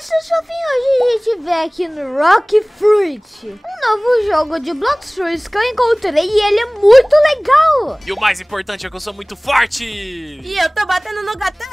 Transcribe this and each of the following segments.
Seus fofinhos, hoje a gente vê aqui no Rock Fruit, um novo jogo de Blox Fruits que eu encontrei e ele é muito legal. E o mais importante é que eu sou muito forte. E eu tô batendo no gatão.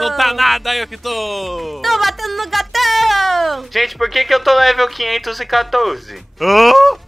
Não tá nada, eu que tô. Tô batendo no gatão. Gente, por que, que eu tô level 514?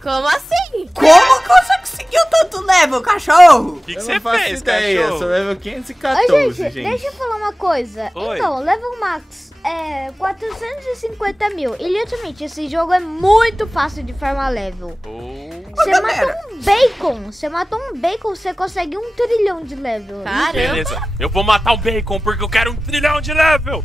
Como assim? Como que você conseguiu tanto level, cachorro? O que, que você fez, ideia, cachorro? eu sou level Ô, 514, gente, gente. deixa eu falar uma coisa. Oi. Então, level max é 450 mil. E literalmente, esse jogo é muito fácil de farmar level. Oh. Você galera. mata um bacon, você mata um bacon, você consegue um trilhão de level. Caramba. Beleza, eu vou matar um bacon porque eu quero um trilhão de level.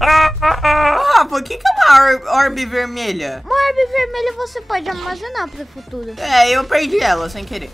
Ah, ah, ah. Ah, por que que é uma or orbe vermelha? Uma orbe vermelha você pode armazenar pro futuro. É, eu perdi ela sem querer.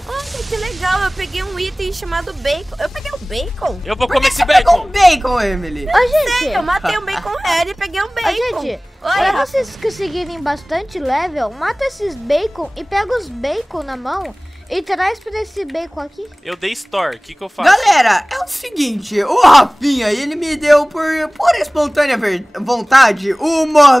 Olha que legal, eu peguei um item chamado bacon. Eu peguei um bacon? Eu vou Por comer esse você pegou um bacon. bacon, Emily? Ô, gente, Eu matei um bacon red e peguei um ô, bacon. gente, Oi, pra vocês conseguirem bastante level, mata esses bacon e pega os bacon na mão e traz pra esse bacon aqui. Eu dei store, o que, que eu faço? Galera, é o seguinte, o Rafinha, ele me deu por, por espontânea vontade uma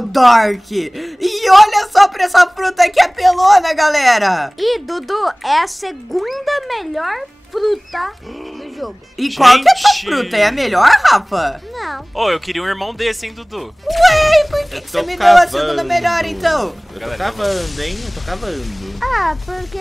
Dark. E olha só pra essa fruta que é pelona, galera. E, Dudu, é a segunda melhor fruta do jogo. E qual que é essa Gente. fruta? É a melhor, Rafa? Não. Ô, eu queria um irmão desse, hein, Dudu? Ué, por que, que você me deu a segunda melhor, então? Eu tô Galera. cavando, hein? Eu tô cavando. Ah, porque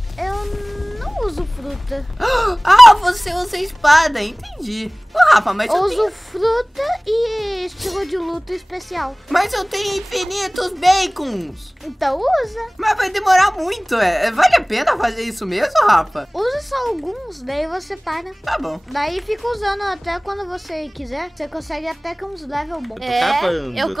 eu não uso fruta. Ah, você usa espada, entendi. Ô, Rafa, mas Eu eu, uso tenho, fruta e estilo de luta especial. mas eu tenho infinitos bacons. Então usa. Mas vai demorar muito, é. Vale a pena fazer isso mesmo, Rafa? Usa só alguns, daí você para. Tá bom. Daí fica usando até quando você quiser. Você consegue até com uns level bons. É, eu tô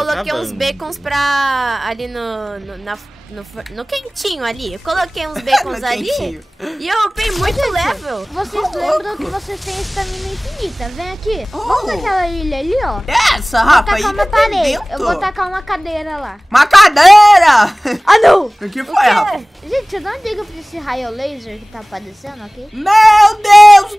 coloquei uns bacons pra ali no, no, na- no, no quentinho ali. Eu coloquei uns bacons ali quentinho. e eu upei muito level. Vocês Ô, lembram louco. que vocês têm estamina infinita? Vem aqui. Oh. Vamos naquela ilha ali, ó. Essa, Vou Rafa, aí tacar uma parede. Eu vou tacar uma cadeira lá. Uma cadeira! Ah, não! O que foi, Rafa? Gente, não liga pra esse raio laser que tá aparecendo aqui. Meu Deus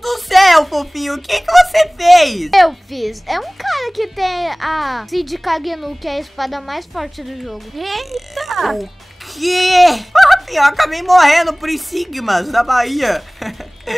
do céu, fofinho, o que, que você fez? Eu fiz. É um cara que tem a Cid Kagenu, que é a espada mais forte do jogo. Eita! O quê? Ah, eu acabei morrendo por Sigmas da Bahia.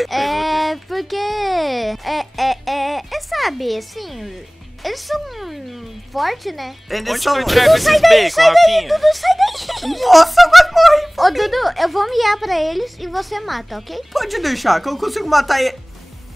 É porque. É, é, é, é, sabe, assim. Eles são fortes, né? Eles Onde são... eu entrego esses bacon, Rafinha? Dudu, sai daí! Nossa, eu quase morri. Ô, Dudu, eu vou miar pra eles e você mata, ok? Pode deixar, que eu consigo matar ele.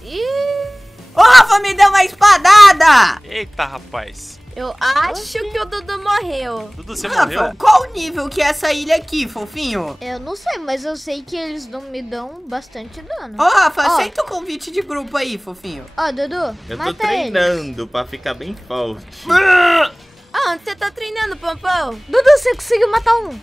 Ih, Ô, Rafa, me deu uma espadada! Eita, rapaz. Eu acho que o Dudu morreu. Dudu, você Rafa, morreu? qual o nível que é essa ilha aqui, fofinho? eu não sei, mas eu sei que eles não me dão bastante dano. Ô, Rafa, Ó. aceita o convite de grupo aí, fofinho. Ó, Dudu, Eu tô mata eles. treinando pra ficar bem forte. Ah, onde você tá treinando, Pompom? Dudu, você conseguiu matar um.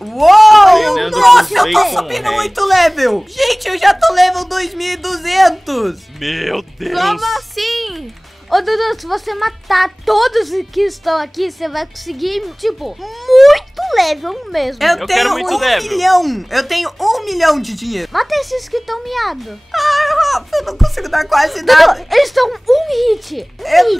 Uou! treinando Nossa, com eu tô bacon, subindo muito level! Gente, eu já tô level 2200! Meu Deus. Como assim? Ô, Dudu, se você matar todos que estão aqui, você vai conseguir, tipo, muito level mesmo. Eu, Eu tenho quero muito um level. milhão! Eu tenho um milhão de dinheiro! Mata esses que estão miados. Ah, Rafa, eu não consigo dar quase Dudu, nada! eles estão um hit. Um Eu,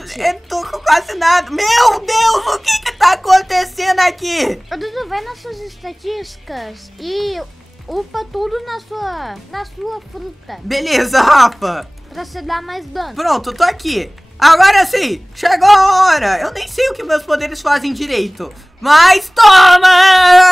hit. eu tô com quase nada! Meu Deus, o que que tá acontecendo aqui? Ô, Dudu, vai nas suas estatísticas e upa tudo na sua, na sua fruta. Beleza, Rafa! Pra você dar mais dano. Pronto, eu tô aqui. Agora sim, chegou a hora. Eu nem sei o que meus poderes fazem direito. Mas toma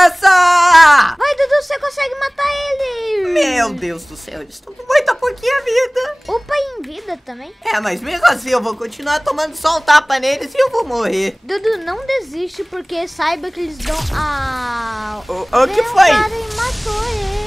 essa! Vai, Dudu, você consegue matar ele. Meu Deus do céu, eles estão com muita pouquinha vida. Upa em vida também. É, mas mesmo assim eu vou continuar tomando só um tapa neles e eu vou morrer. Dudu, não desiste porque saiba que eles dão a... O, o que foi? cara e matou ele.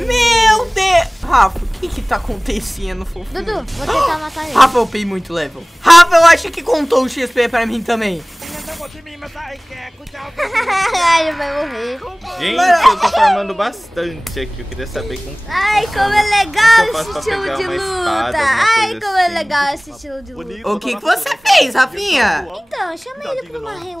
Meu Deus! Rafa, o que que tá acontecendo, fofinho? Dudu, vou tentar matar ele. Rafa, eu upei muito level. Rafa, eu acho que contou o XP pra mim também. ele vai morrer. Gente, eu tô farmando bastante aqui. Eu queria saber com Ai, como é legal Como eu esse estilo de luta. Ai, como é assim? legal esse estilo de luta. O que que você fez, Rafinha? Então, chama ele pra uma reunião.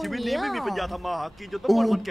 O quê?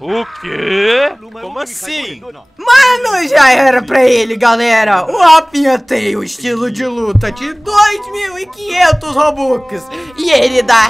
O quê? Como assim? Mano, já era pra ele, galera. O Rafinha tem o estilo de luta de 2.500 Robux. E ele dá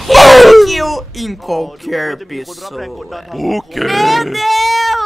kill em qualquer pessoa. O quê? Meu Deus!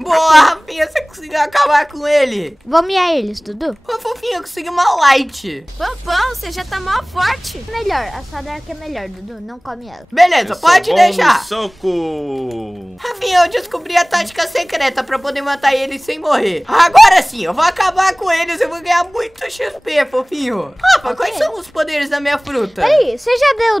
Boa, Rafinha, você conseguiu acabar com ele. Vou miar eles, Dudu. Ô, fofinho, eu consegui uma light. Popão, você já tá mal forte. Melhor, a sua Dark é melhor, Dudu. Não come ela. Beleza, Eu sou pode bom deixar. Soco! Rafinha, eu descobri a tática secreta pra poder matar eles sem morrer. Agora sim, eu vou acabar com eles e vou ganhar muito XP, fofinho. Rafa, quais são os poderes da minha fruta? Peraí, você já deu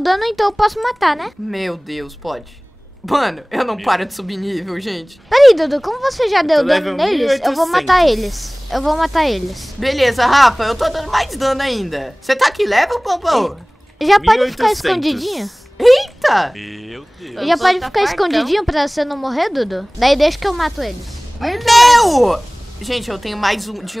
dano, então eu posso matar, né? Meu Deus, pode. Mano, eu não paro de subir nível, gente. Peraí, Dudu, como você já deu dano neles, eu vou 1800. matar eles. Eu vou matar eles. Beleza, Rafa, eu tô dando mais dano ainda. Você tá aqui level, Pompom? Já pode ficar 1800. escondidinho? Eita! Meu Deus. Eu Já pode tá ficar escondidinho pra você não morrer, Dudu? Daí deixa que eu mato eles. Meu! Gente, eu tenho mais um, de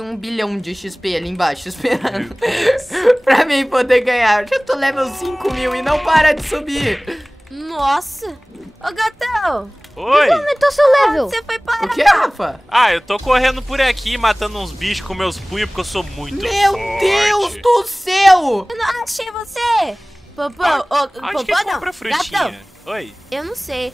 um bilhão de XP ali embaixo esperando pra mim poder ganhar. Eu já tô level 5 mil e não para de subir. Nossa! Ô, gatão! Oi! Aumentou seu level. Você foi parar. O que, Rafa? Ah, eu tô correndo por aqui, matando uns bichos com meus punhos, porque eu sou muito Meu forte. Deus do céu! Eu não achei você! Popão, ô, Onde que Popão não, gatão, Oi. eu não sei.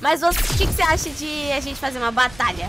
Mas você- o que, que você acha de a gente fazer uma batalha?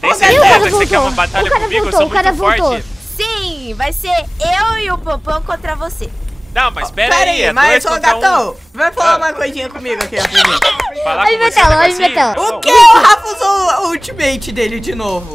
Tem o certeza cara que você quer uma voltou. batalha O cara comigo? voltou, eu o sou cara muito voltou. forte. Sim, vai ser eu e o Popão contra você. Não, mas pera, aí, é mas dois ô contra gatão, vai falar Ah. uma coisinha comigo aqui rapidinho. um. Falar Olha com minha você, tela, olha negocinho? minha tela. Tá O bom. que? O Rafa usou o ultimate dele de novo.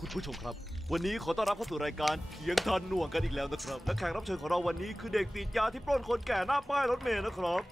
คุณผู้ชมครับ วันนี้ขอต้อนรับเข้าสู่รายการเพียงทันหน่วงกันอีกแล้วนะครับ และแขกรับเชิญของเราวันนี้คือเด็กติดยาที่ปล้นคนแก่หน้าป้ายรถเมล์นะครับ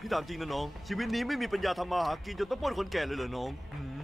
พี่ถามจริงนะน้อง ชีวิตนี้ไม่มีปัญญาทำมาหากินจนต้องปล้นคนแก่เลยเหรอน้องหืม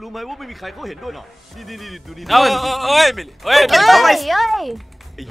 รู้ไหมว่าไม่มีใครเขาเห็นด้วยหรอนี่นี่นี่ดูนี่ Ô, ô, ô, Emily. Ô, Emily. Não, mas- Oi, oi!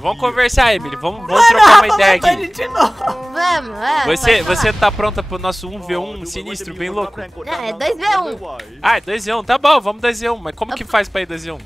Vamos conversar, Emily. Vamos, vamos Mano, o trocar uma Rafa ideia matou aqui. ele de novo. Vamos, vamos. Você, pode você falar. tá pronta pro nosso 1v1 ดูเหมือนว่า sinistro, จะมี bem คน louco? รับแรงกดดัน É, 2v1 ไม่ไหว Ah, é 2v1, tá bom, vamos 2v1. Mas como que faz pra ir 2v1?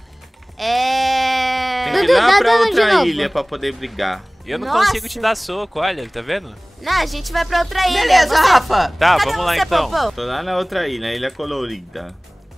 É. Tem que ir Dudu, lá dá pra dano de outra novo. ilha pra poder brigar. Eu não Nossa. consigo te dar soco, olha, tá vendo? Não, a gente vai pra outra ilha. Beleza, Você- Rafa. Tá, Cadê vamos lá você, então. Popão? Tô lá na outra ilha, ilha colorida.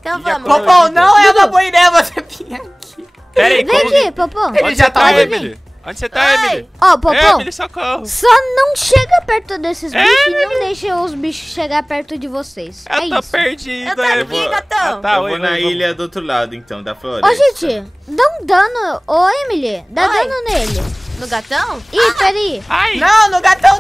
Então vamos. Popom, não é uma boa ideia você vir aqui. Pera aí, Vem como... aqui, Popom. Ele Onde já você tá aí. Emily? Onde você tá, Ai. Emily? Ó, Popom. Emily, socorro. Só não chega perto desses bichos e não deixa os bichos chegar perto de vocês. Eu é tô isso. perdido, Eu tô Emily. aqui, gatão. Ah, tá, eu oi, vou na vamos. ilha do outro lado, então, da floresta. Ô, gente, dá um dano. Ô, Emily, dá Oi. dano nele. No gatão? Ih, peraí. Ai, Não, no gatão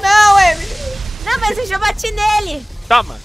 não, Emily. Não, mas eu já bati nele. toma.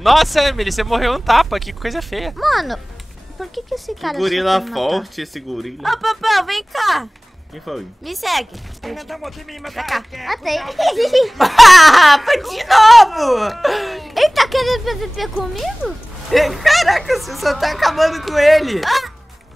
Nossa, Emily, você morreu um tapa, que coisa feia. Mano, por que que esse Que cara... só gorila forte, esse gorila. Ô, Popão, vem cá. Quem foi? Me segue. Pra cá. Matei. De novo. Ele tá querendo PVP comigo? Caraca, você só tá acabando com ele.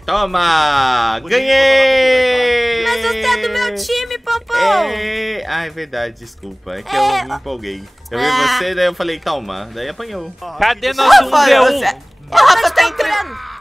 Toma! Ganhei! Mas você é do meu time, Popão. É... Ah, é verdade, desculpa. É que É. eu me empolguei. Eu vi Ah. você, daí eu falei, calma. Daí apanhou. Cadê nosso Rafa, 1v1? você... O Rafa tá, entre...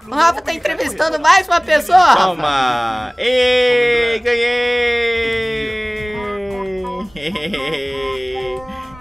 o Rafa tá entrevistando mais uma pessoa, Rafa. Toma! Ei, ganhei!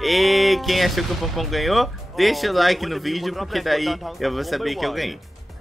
E quem achou que o Pompom ganhou, deixa o like no vídeo, porque daí eu vou saber que eu ganhei.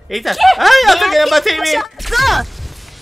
Eita! Ai, ela tá querendo bater em mim!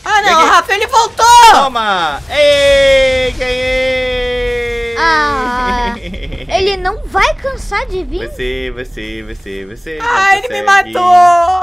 Ah, não, Peguei. o Rafa, ele voltou. Toma! Ei, ganhei! Ah, Ele não vai cansar de vir? Você, você, você, você. Ah, ele me matou.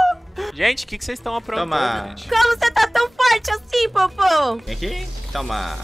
Gente, o que, que vocês estão aprontando, Toma. gente? Como você tá tão forte assim, Popão? Vem aqui, toma.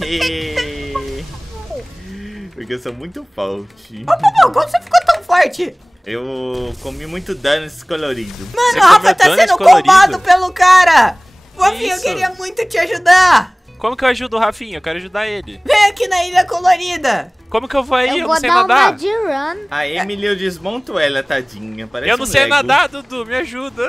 Ei. Porque eu sou muito forte. Ô, Popô, como você ficou tão forte? Eu comi muito dano descolorido. Mano, o Rafa tá sendo descolorido? combado pelo cara. Fofinho, eu Isso. queria muito te ajudar. Como que eu ajudo o Rafinha? Eu quero ajudar ele. Vem aqui na Ilha Colorida. Como que eu vou aí? Eu, eu não vou sei dar uma nadar. de run. A Emily, eu desmonto ela, tadinha. Parece Eu não um sei Lego. nadar, Dudu, me ajuda.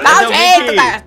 Dá um vem jeito, aqui.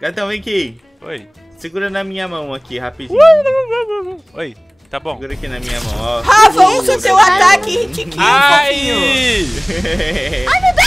Gatão, vem aqui. Oi. Segura na minha mão aqui, rapidinho. Oi. Tá bom. Segura aqui na minha mão, ó. Rafa, usa o seu ataque hit kill, fofinho. Ai!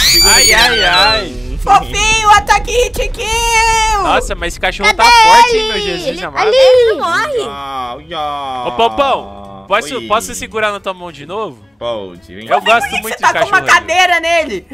Segura Ai, aqui na ai, minha ai. mão. Fofinho, ataque hit kill. Nossa, mas esse cachorro Cadê tá forte, hein, ele? meu Jesus Ele- amado. ali. Morre. Ah, ya. Ô, Pompom, posso, Oi. posso segurar na tua mão de novo? Pode, vem Eu cá. gosto muito você tá de com uma cachorro. cadeira nele?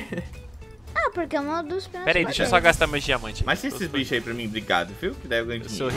Ah, porque é uma dos primeiros. Pera aí, deixa eu só gastar meus diamantes. Mas esses bichos aí pra mim, obrigado, viu? Que daí eu ganho dinheiro.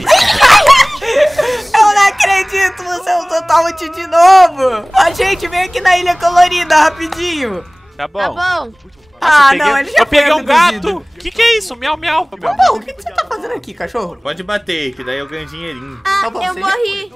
Eu não acredito, você é um totalmente de novo. A gente vem aqui na Ilha Colorida rapidinho. Tá bom. Tá bom. Ah, eu não, peguei, ele já eu peguei um gato! Que que é isso? Miau, miau. Bom, o que que você tá fazendo aqui, cachorro? Pode bater, que daí eu ganho dinheirinho. Ah, Tá bom, eu morri.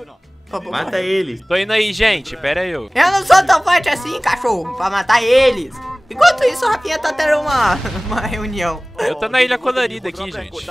Tá Mata ele. Tô indo aí, gente. Pera aí. eu. Eu não sou tão forte assim, cachorro, pra matar eles. Enquanto isso, o Rafinha tá tendo uma, uma reunião. Eu tô na ilha colorida aqui, gente.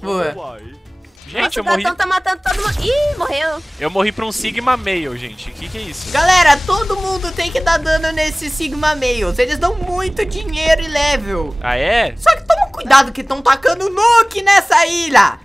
Boa. Gente, eu o morri. tá matando todo mundo. Ih, morreu. Eu morri pra um Sigma Male, gente. Que que é isso? Galera, todo mundo tem que dar dano nesses Sigma Males. Eles dão muito dinheiro e level. Ah, é? Só que toma cuidado que estão tacando nuke nessa ilha.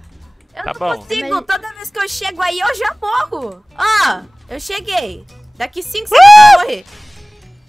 Eu Tá não bom. consigo. Toda vez que eu chego aí, eu já morro. Ó, eu cheguei. Daqui 5 segundos eu vou morrer.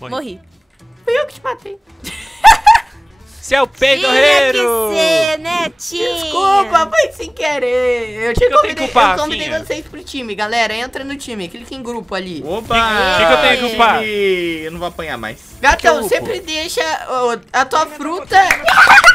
Morri. Morri. Fui eu que te matei. Seu Tinha que peidorreiro! ser, né, Tinha? Desculpa, foi sem querer. Eu te que eu tenho convidei, que upar, eu convidei vocês pro time, galera. Entra no time, clica em grupo ali. Opa! O que que eu tenho que upar? Eu não vou apanhar mais. Gatão, sempre deixa a tua fruta.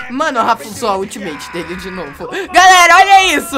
Mano, o Rafa usou a ultimate dele de novo. Galera, olha isso!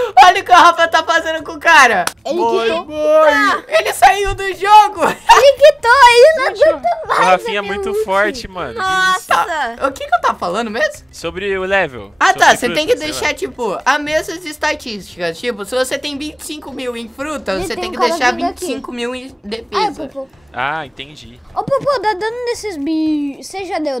Olha o que o Rafa tá fazendo com o cara. Ele Boy, quitou. boy. Ele saiu do jogo. Ele quitou aí, não aguenta O mais. Rafinha é aquele muito ult. forte, mano. Nossa. O que que eu tava falando mesmo? Sobre o level. Ah, tá. Você tem que deixar, tipo, as mesmas estatísticas. Tipo, se você tem 25 mil em fruta, Ele você tem tem que deixar vindo aqui. 25 mil em Ah, defesa. Popô. Ah, entendi. Ô, Popô, dá dano nesses bichos. Você já deu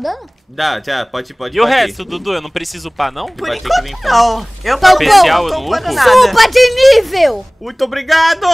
dano? Dá, já, pode, pode E o resto, Dudu? Eu não preciso upar, não? Por que enquanto não. Eu Tá vou bom. Especial não tô no upando upo? nada. Supa de nível! Muito obrigado!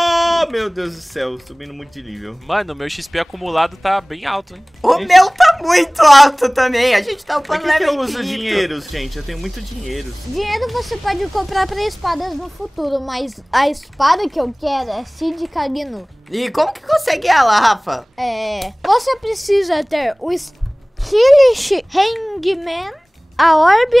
Meu Deus do céu, subindo muito de nível. Mano, meu XP acumulado tá bem alto, hein? O meu tá muito alto também. A gente tá upando que, que eu uso infinito. dinheiros, gente? Eu tenho muito dinheiro. Dinheiro você pode comprar pra espadas no futuro, mas a espada que eu quero é Cid Kaginu. E como que consegue ela, Rafa? É. Você precisa ter o Stylish Hangman, a Orbe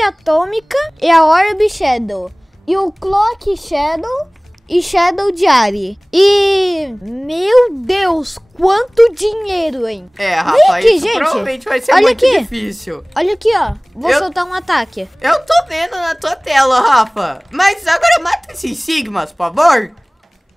Atômica e a Orbe Shadow. E o Clock Shadow e Shadow Diary. E. Meu Deus, quanto dinheiro, hein? É, Rafa, aqui, isso gente. provavelmente vai ser Olha muito aqui. difícil. Olha aqui, ó. Vou Eu- soltar um ataque. Eu tô vendo na tua tela, Rafa. Mas agora mata esses sigmas, por favor.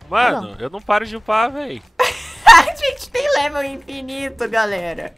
Mano, eu não paro de upar, véi. A gente tem level infinito, galera.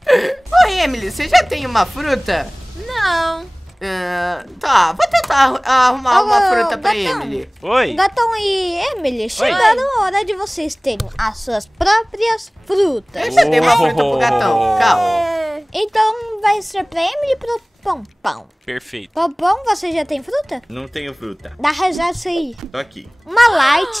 Ô, Emily, você já tem uma fruta? Não. Ah, tá, vou tentar arrumar Ô, uma fruta pra gatão. Emily. Oi? Gatão e Emily, chegando a hora de vocês terem as suas próprias frutas. Eu já dei uma fruta pro gatão. Calma. É. Então vai ser pra Emily e pro Pompom. Perfeito. Pompom, você já tem fruta? Não tenho fruta. Dá reverso aí. Tô aqui. Uma light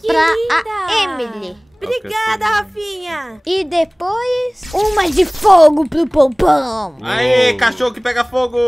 Que pra linda. a Emily. Obrigada, Rafinha. E depois uma de fogo pro Pompom. Aê, cachorro que pega fogo!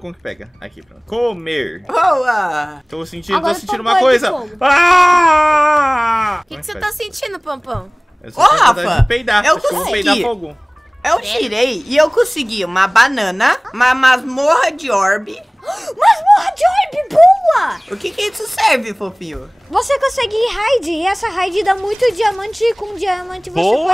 Como que pega? Aqui, pronto. Comer. Boa! Tô sentindo, Agora tô sentindo uma de coisa. fogo. Ah! O que, que você tá sentindo, Pompom? Eu Ô, Rafa, peidar. eu Acho vou consegui. peidar fogo. Eu tirei e eu consegui uma banana, uma masmorra de orbe. Mas morra de orbe, boa! O que que isso serve, fofinho? Você consegue ir raid e essa raid dá muito diamante e com diamante você Boa!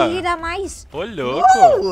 pode ir a mais. Ô, louco.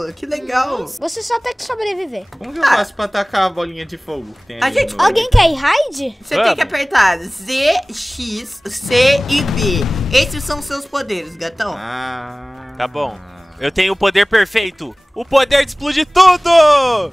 Uh, que legal. Você só tem que sobreviver. Como que eu Ah. faço pra atacar a bolinha de fogo? que tem A ali gente- no- Alguém quer ir raid? Você Vamos. tem que apertar Z, X, C e B. Esses são seus poderes, gatão. Ah. Tá bom. Eu tenho o poder perfeito. O poder de explodir tudo!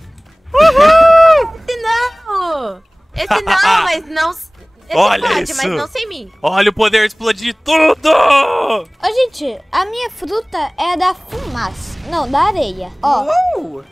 Esse não. Esse não, mas não... Esse Olha pode, isso. mas não sem mim. Olha o poder de explodir tudo! Ô, gente, a minha fruta é da fumaça. Não, da areia. Ó, Uou!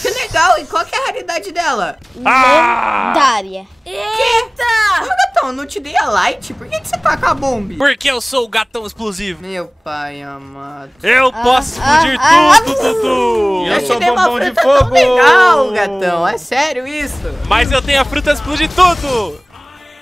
Que legal, e qual que é a raridade dela? Ah! lendária. Eita! Ô, gatão, não te dei a light? Por que, que você tá com a bomba? Porque eu sou o gatão explosivo. Meu pai amado. Eu posso ah, explodir ah, tudo, Dudu! Eu te sou dei uma bombom de fruta tão fogo! legal, gatão. É sério isso? Mas eu tenho a fruta de explodir tudo!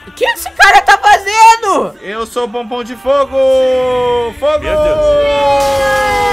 O que esse cara tá fazendo? Eu sou bombom de fogo! Fogo! Meu Deus.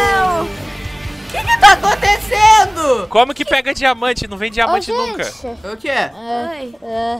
Como que pega diamante? Não vem Ô, diamante nunca. gente, O quê? é, Oi. é,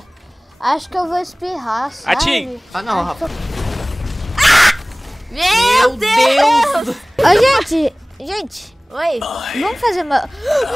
acho que eu vou espirrar, sabe? Atim. Ah, não, Rafa. Meu Meu Deus! Ô, gente, gente, Oi. Vamos fazer uma...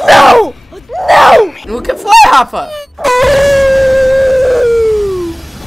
Não! Não! O que foi, Rafa?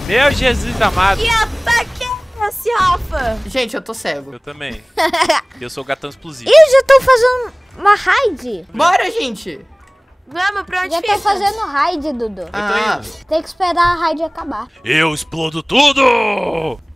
Meu Jesus amado. Que ataque é esse, Rafa? Gente, eu tô cego. Eu também. Eu sou o gatão explosivo. Ih, já tô fazendo uma raid. Bora, gente. Vamos, pra onde Já fica? tô fazendo raid, Dudu. Ah, Tem que esperar a raid acabar. Eu explodo tudo!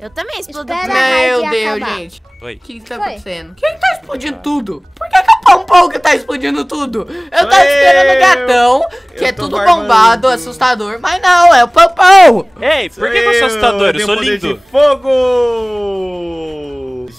Eu também explodo Espera. tudo. meu Deus, acabar. gente. Oi. O que que tá Foi. acontecendo? Quem que tá explodindo tudo? Por que, que é o Pompom que tá explodindo tudo? Eu tava esperando o eu. gatão, que Eu é tudo bombado, assustador. Mas não, é o Pompom. Ei, por que, que eu sou assustador? Eu tenho sou poder lindo. de fogo!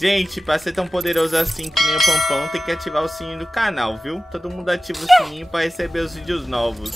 Gente, pra ser tão poderoso assim que nem o Pampão, tem que ativar o sininho do canal, viu? Todo mundo ativa o sininho pra receber os vídeos novos.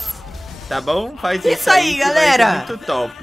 Tá bom? Faz isso, Isso aí, que vai ser galera. muito top.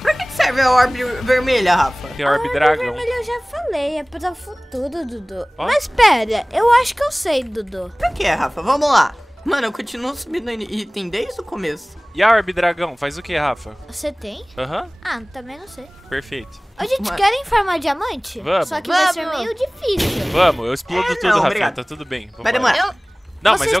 Pra que serve a orbe vermelha, Rafa? Tem Orb Dragão. Vermelho eu já falei, é para o futuro, Dudu. Ó. Mas pera, eu acho que eu sei, Dudu. Por que, Rafa? Vamos lá. Mano, eu continuo subindo item desde o começo. E a Orb Dragão? Faz o que, Rafa? Você tem? Aham, Ah, também não sei. perfeito. A gente Mas- querem farmar diamante? Vamos. Só que vai ser Vamos. meio difícil. Vamos, eu explodo É, tudo, não, Rafinha. obrigado. Tá tudo bem. Vai vambora. demorar. Eu, Não, Vocês mas eu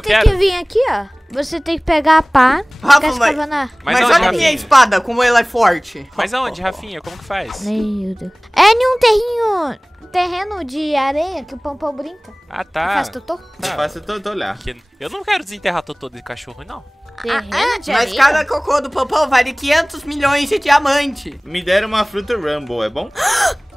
quero. que vir aqui, ó. Você tem que pegar a pá. Rafa, ficar vai- escavando a- Mas Mas, olha a minha espada, como ela é forte. Mas aonde, Rafinha? Como que faz? Meu Deus. É em um terreno, terreno de areia que o Pompom brinca. Ah, tá. Faz totô? Eu faço todo olhar. Eu não quero desenterrar Totô de cachorro, não. Terreno de Mas cada cocô do Pompom vale 500 milhões de diamante. Me deram uma fruta Rumble, é bom?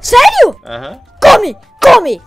Sério? Aham. Come! Come!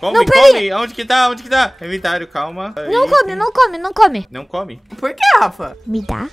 Come, Não, come. Onde que tá? Onde que tá? Inventário, calma. Não Aí. come, não come, não come. Não come? Por que, Rafa? Me dá?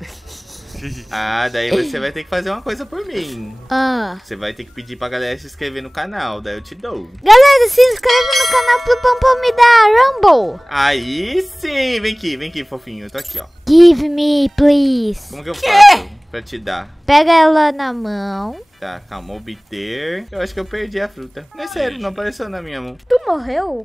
Ah, daí você vai ter que fazer uma coisa por mim. Ah. Você vai ter que pedir pra galera se inscrever no canal, daí eu te dou. Galera, se inscreve no canal pro Pompom me dar Rumble. Aí sim! Vem aqui, vem aqui, fofinho. Eu tô aqui, ó. Give me, please. Como que eu faço pra te dar? Pega ela na mão. Tá, calma, obter. Eu acho que eu perdi a fruta. Não é sério, não apareceu na minha mão. Tu morreu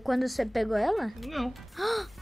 quando você pegou ela? Não,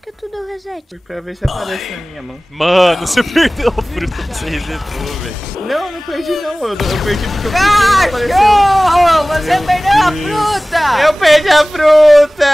Por que tu deu reset? foi pra ver se aparece na minha mão. Mano, você perdeu a fruta, você resetou, velho. Não, não perdi não. Eu, eu perdi porque eu. Cachorro, você perdeu a fruta. Eu perdi a fruta!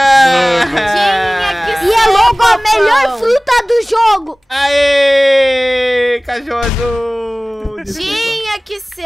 Tinha que E é logo a melhor fruta do jogo. Aê! Cachorro azul!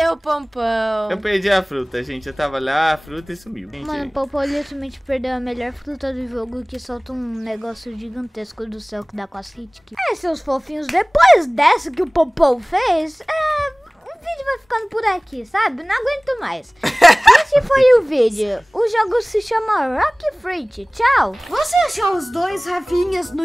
Ser o Pompom. Eu perdi a fruta, gente. Eu tava lá, a fruta e sumiu. Gente, Mano, o Pompom literalmente perdeu a melhor fruta do jogo que solta um negócio gigantesco do céu que dá quase hit. É, seus fofinhos, depois dessa que o Pompom fez, é, o vídeo vai ficando por aqui, sabe? Não aguento mais. Esse foi o vídeo. O jogo se chama Rock Fruit. Tchau. Você achou os dois Rafinhas no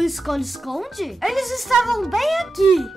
esconde-esconde? Eles estavam bem aqui.